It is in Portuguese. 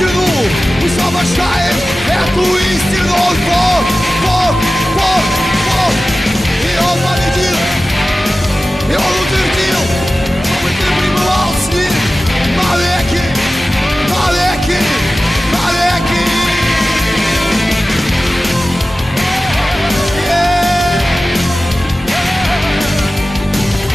ensino, o salva-chaves é tu ensino, vou, vou